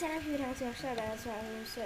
Selam arkadaşlar ben Suarems'i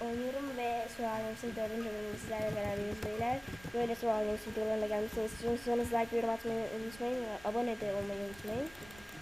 oynuyorum ve Suarems'in dördüncü bölümünü sizlerle beraberiz beyler. Böyle Suarems videolarına gelmesini istiyorsanız like, yorum atmayı unutmayın ve abone de olmayı unutmayın.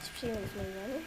Hiçbir şey unutmayın yani.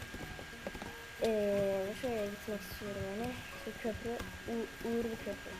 Ee, şöyle gitmek istiyorum yani. İşte köprü, U uğurlu köprü.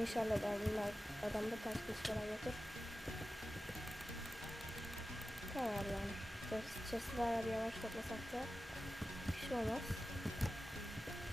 İnşallah da bunlar adamda taş kılıç falan yoktur. Tamam yani. Chest'i bayağı bir yavaş toplasak da bir şey olmaz.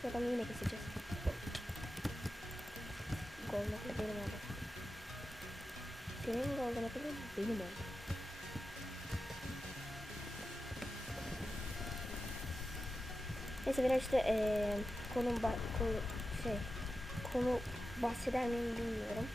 Şu adamı yine keseceğiz. Golden apple benim oldu. Senin golden apple'ın benim oldu. Neyse ben işte ee, konu, konu şey konu bahseder miyim bilmiyorum.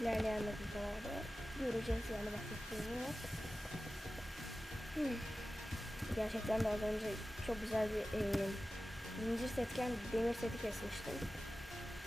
İlerleyen dakikalarda göreceğiz yani bahsettiğimi. Hmm. Gerçekten de az önce çok güzel bir e, zincir setken demir seti kesmiştim.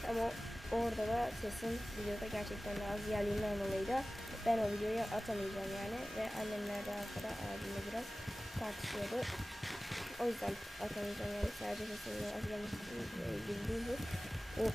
Ama orada da sesin videoda gerçekten de az geldiğinden dolayı da ben o videoyu atamayacağım yani. Ve annemler de arkada abimle biraz tartışıyordu. O yüzden atamayacağım yani sadece sesin az bu. Oh.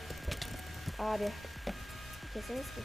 Abi keseniz ki.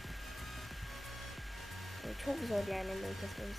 Çok zor yani bunu kesmemiz.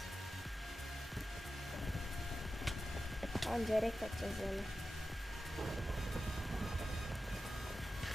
Anca renk atacağız yani.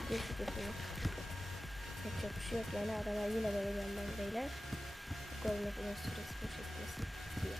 Bir şükürsünü. Yapacak bir şey yok yani adama yine vereceğim ben beyler. Görmek onun süresi bu şekilde diye.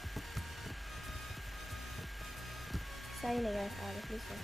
Sen yine gel abi lütfen.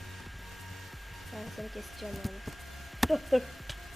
Ben seni keseceğim yani.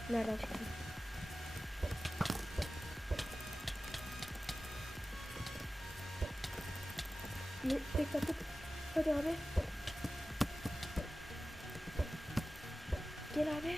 Nereden çıktın? Bir tek atıp Hadi abi. Gel abi.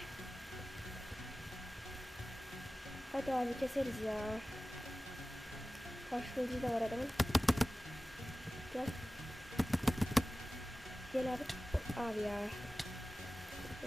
Hadi abi keseriz ya. Taş kılıcı da var adamın. Gel. Gel abi. Abi ya.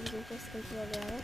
Bizim çok sıkıntılı oldu yani.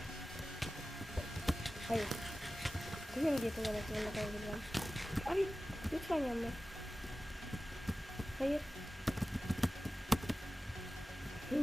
Hayır. Yine mi getirmek zorunda kalacağım? Abi lütfen yanma. Hayır.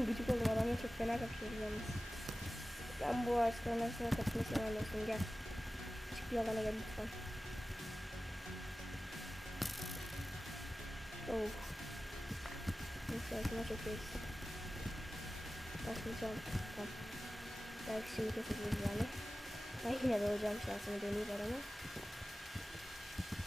Gıcık oldum adamla çok fena kapışıyoruz yalnız. Ben bu ağaçların arasına seven dostum gel. Çık bir alana gel lütfen. Oh. Neyse çok iyiyiz. Başlayacağım. Tamam. Belki şimdi kesebiliriz yani. Ben yine de olacağım şansımı deneyip adamı.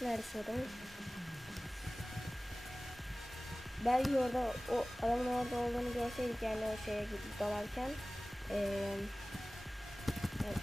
Neredesin adamın? belki orada o adamın orada olduğunu görseydik yani o şeye dalarken ee, evet.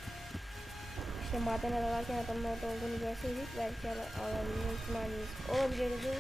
işte madene dalarken adamın orada olduğunu görseydik belki alabilme ihtimalimiz olabilirdi.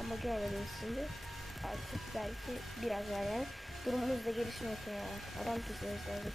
Ama görmediğimiz şimdi artık belki biraz daha yani durumumuz da gelişmiyor ya. Adam kesiyoruz lazım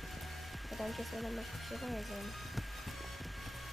adam kesmeden başka bir şey yapamayız yani.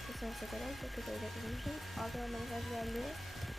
Kesemsek adam çok kötü olacak bizim için. Arkadan da mesaj geldi.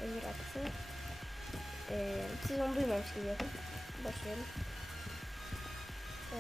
Emir attı. Ee, siz onu duymamış gibi yapın. Başlayalım. Ee,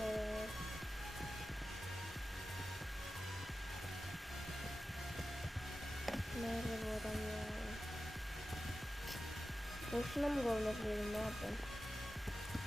Boşuna mı gol yapıyorum ne yaptım?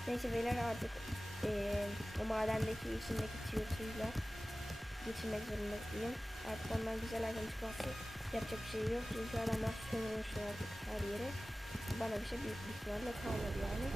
Neyse beyler artık ee, o madendeki içindeki tiyotuyla geçirmek zorundayım. Artık ondan güzel item çıkması yapacak bir şey yok. Çünkü adamlar sömürmüşler artık her yere bana bir şey büyük bir ihtimalle kalmadı yani.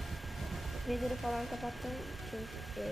Nether'ı falan kapattım çünkü e,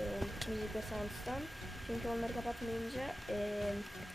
müzik ve sounds'tan. Çünkü onları kapatmayınca e,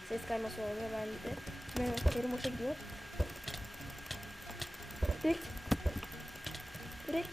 ses kayması oluyor. Ben de Mehmet Kerim hoşa gidiyor. Direkt. Direkt.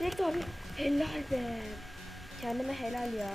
Direkt abi. Helal be. Kendime helal ya.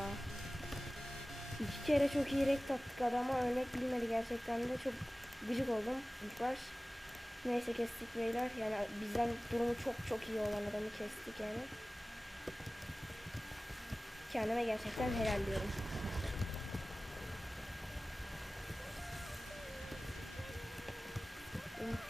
İki kere çok iyi rekt attık adama ölmek bilmedi gerçekten de çok gıcık oldum baş. Neyse kestik beyler. Yani bizden durumu çok çok iyi olan adamı kestik yani. Kendime gerçekten helal diyorum.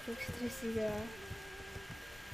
Çok stresli ya.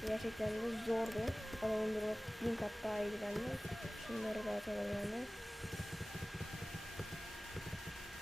Gerçekten de zordu. Adamın durumu bin kat daha iyiydi bende. Şunları da atalım yani.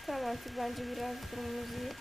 Tamam artık bence biraz durumumuz iyi.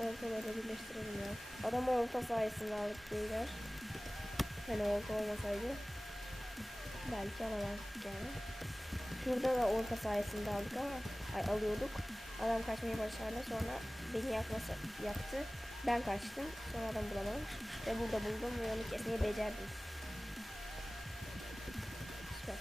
Ortaları birleştirelim ya. Adamı orta sayesinde aldık beyler. Hani orta olmasaydı belki alamazdık yani. Şurada da orta sayesinde aldık ama ay, alıyorduk. Adam kaçmayı başardı. Sonra beni yakması yaktı. Ben kaçtım. Sonra adam bulamadım. Ve burada buldum ve onu kesmeyi becerdim. Süper.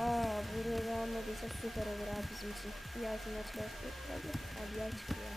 Aa buraya gelmediyse süper olur abi bizim için. Bir altına çıkarttık. Hadi. Hadi yay çıkıyor.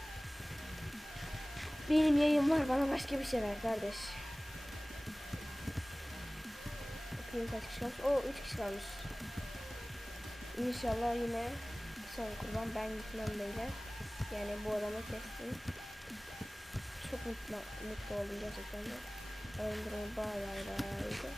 Benim yayım var bana başka bir şey ver kardeş. Bakayım kaç kişi kalmış. Oo 3 kişi kalmış. İnşallah yine son kurban ben gitmem beyler. Yani bu adamı kestim. Çok mutlu, mutlu oldum gerçekten de. Oyun durumu bayağı bayağı iyiydi.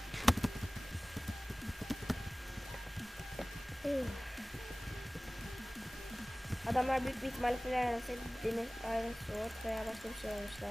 Adamlar büyük bir ihtimalle Florence, Demir, Iron Sword veya başka bir şey olmuşlar.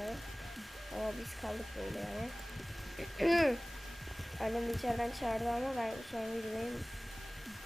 Ama biz kaldık böyle yani. Annem de içeriden çağırdı ama ben şu an videodayım.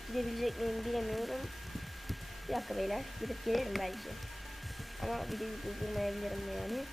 Gidebilecek miyim bilemiyorum. Bir dakika beyler. Gidip gelirim belki. Ama videoyu durdurmayabilirim yani.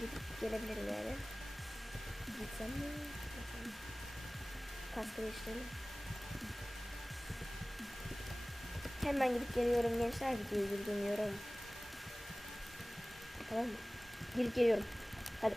Gidip gelebilirim yani. Gitsem mi? Gitsem mi? Kaskı değiştirelim. Hemen gidip geliyorum gençler. Videoyu durdurmuyorum. Tamam mı? Gidip geliyorum. Hadi.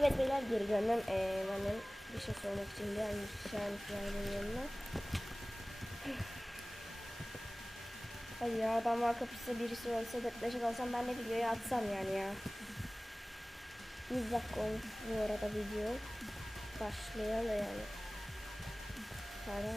Evet beyler geri döndüm. Ee, benden bir şey sormak için gelmiş Flyer'ın yanına. Hadi ya adam var kapısı birisi ölse depreşe kalsam ben de videoyu atsam yani ya. Bir dakika olmuş bu arada video. Başlayalım yani. Para.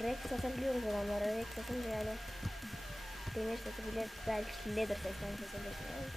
Rex satabiliyoruz adamlara. Rex satınca yani demir sesi bile belki leather sesten kesebilirsin yani.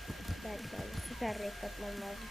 Belki yani süper renk katman lazım.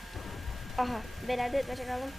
Aha belerde etmece kaldım.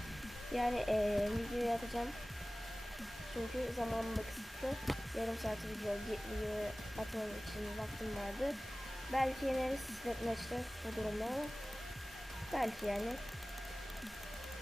Yani eee videoyu atacağım. Çünkü zamanım da kısıtlı. Yarım saat video, video atmam için vaktim vardı. Belki yeneriz deathmatch'te bu durumda ama belki yani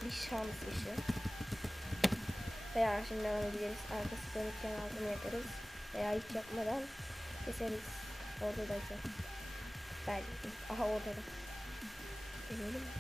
bir şans işi. Veya şimdi gideriz arkası dönükken altını yakarız. Veya hiç yapmadan keseriz. Oradaysa. Belki. Aha ortada. Deneyelim mi?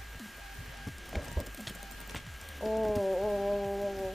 Oo, oo, oo, oo.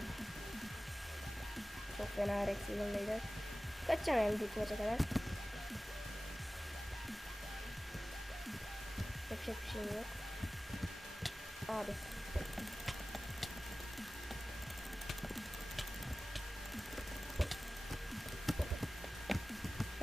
Çok fena Rex'in beyler. Kaçacağım yani ilk maça kadar. Yapacak bir şeyim yok. Abi.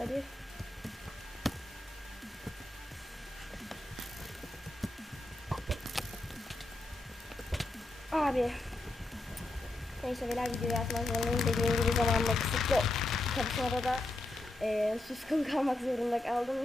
Hadi. Abi. Neyse beyler videoyu atmak zorundayım. Dediğim gibi zamanla kısıtlı. Kapışmada da eee suskun kalmak zorunda kaldım.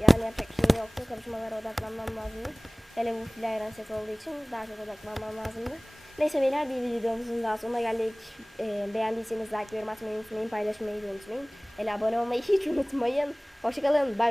Yani yapacak bir şeyim yoktu. Kapışmalara odaklanmam lazımdı. Hele bu filayran set olduğu için daha çok odaklanmam lazımdı. Neyse beyler bir videomuzun daha sonuna geldik. Eee beğendiyseniz like, yorum atmayı unutmayın. Paylaşmayı unutmayın. Hele abone olmayı hiç unutmayın. Hoşçakalın. Bye.